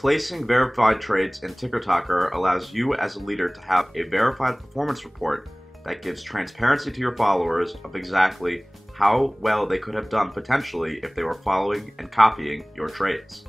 Placing verified trades in TickerTocker allows you as a leader to have a verified performance report that gives transparency to your followers of exactly how well they could have done potentially if they were following and copying your trades.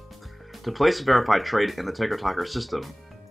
To place a verified trade in the TickerTocker system,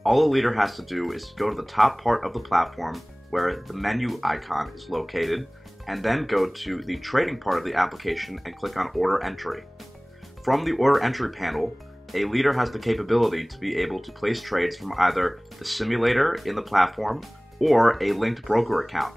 all a leader has to do is go to the top part of the platform where the menu icon is located and then go to the trading part of the application and click on order entry. From the order entry panel, a leader has the capability to be able to place trades from either the simulator in the platform or a linked broker account.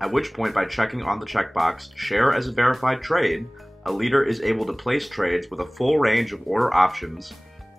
At which point, by checking on the checkbox Share as a verified trade, a leader is able to place trades with a full range of order options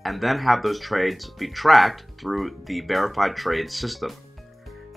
and then have those trades be tracked through the verified trade system.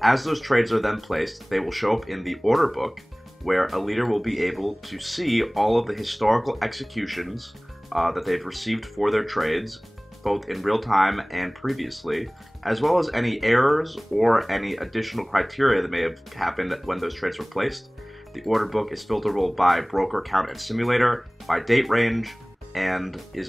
As those trades are then placed, they will show up in the order book where a leader will be able to see all of the historical executions uh, that they've received for their trades, both in real time and previously, as well as any errors or any additional criteria that may have happened when those trades were placed. The order book is filterable by broker count and simulator, by date range, and is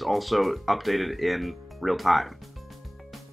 also updated in real time.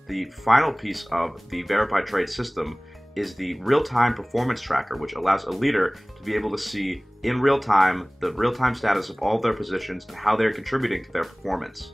The final piece of the verified trade system is the real-time performance tracker, which allows a leader to be able to see in real time the real-time status of all their positions and how they're contributing to their performance.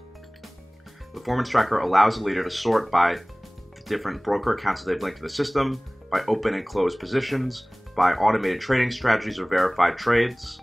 The performance tracker allows a leader to sort by the different broker accounts that they've linked to the system, by open and close positions, by automated trading strategies or verified trades,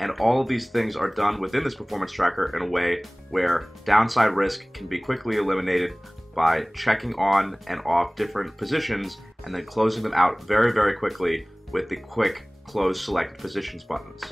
and all of these things are done within this performance tracker in a way where downside risk can be quickly eliminated by checking on and off different positions and then closing them out very, very quickly with the quick close select positions buttons.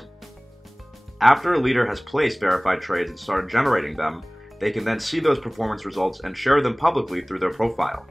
After a leader has placed verified trades and started generating them, they can then see those performance results and share them publicly through their profile.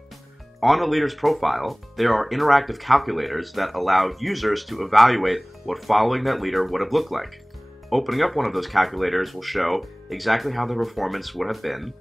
On a leader's profile, there are interactive calculators that allow users to evaluate what following that leader would have looked like. Opening up one of those calculators will show exactly how the performance would have been,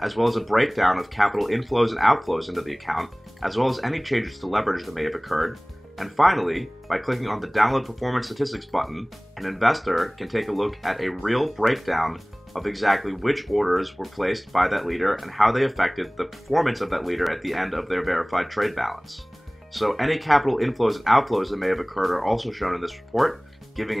as well as a breakdown of capital inflows and outflows into the account, as well as any changes to leverage that may have occurred. And finally, by clicking on the Download Performance Statistics button, an investor can take a look at a real breakdown of exactly which orders were placed by that leader and how they affected the performance of that leader at the end of their verified trade balance. So any capital inflows and outflows that may have occurred are also shown in this report, giving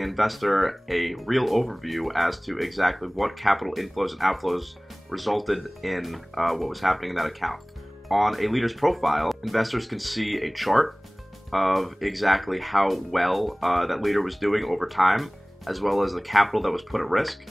investor a real overview as to exactly what capital inflows and outflows resulted in uh, what was happening in that account. On a leader's profile, investors can see a chart of exactly how well uh, that leader was doing over time, as well as the capital that was put at risk.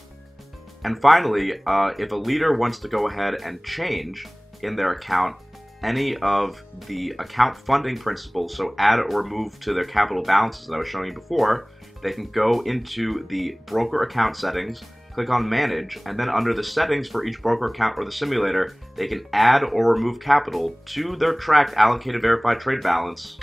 And finally, uh, if a leader wants to go ahead and change in their account any of the account funding principles, so add or remove to their capital balances that I was showing you before, they can go into the broker account settings, click on manage, and then under the settings for each broker account or the simulator, they can add or remove capital to their tracked allocated verified trade balance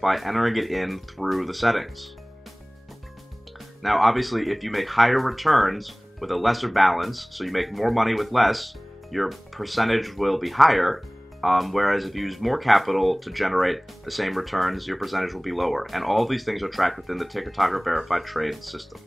by entering it in through the settings. Now, obviously, if you make higher returns with a lesser balance, so you make more money with less, your percentage will be higher. Um, whereas if you use more capital to generate the same returns, your percentage will be lower. And all these things are tracked within the TickerTocker verified trade system.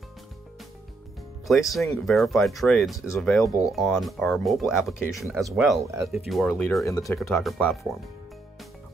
Placing verified trades is available on our mobile application as well if you are a leader in the TickerTocker platform.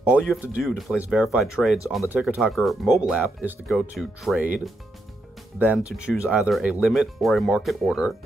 All you have to do to place verified trades on the TickerTocker mobile app is to go to Trade, then to choose either a limit or a market order,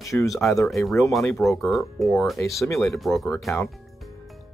choose either a real money broker or a simulated broker account,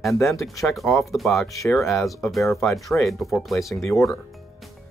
and then to check off the box Share as a verified trade before placing the order.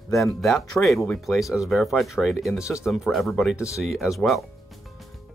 Then that trade will be placed as a verified trade in the system for everybody to see as well.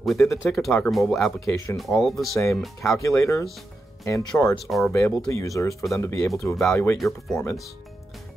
Within the TickerTocker mobile application, all of the same calculators and charts are available to users for them to be able to evaluate your performance.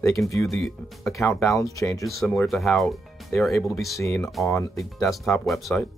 They can view the account balance changes similar to how they are able to be seen on the desktop website.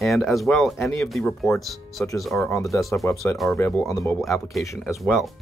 And as well, any of the reports, such as are on the desktop website, are available on the mobile application as well.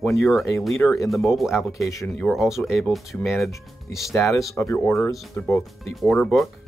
When you're a leader in the mobile application, you are also able to manage the status of your orders through both the order book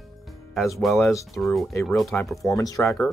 as well as through a real time performance tracker.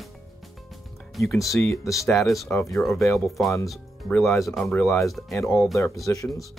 You can see the status of your available funds, realized and unrealized, and all their positions.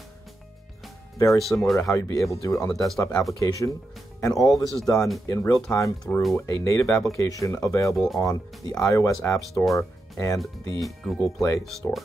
Very similar to how you'd be able to do it on the desktop application. And all this is done in real time through a native application available on the iOS App Store and the Google Play Store.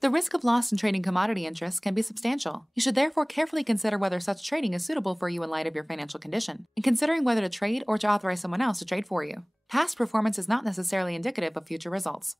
The risk of loss in trading commodity interests can be substantial. You should therefore carefully consider whether such trading is suitable for you in light of your financial condition, and considering whether to trade or to authorize someone else to trade for you. Past performance is not necessarily indicative of future results.